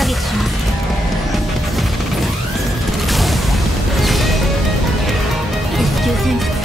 射撃します。S 級戦術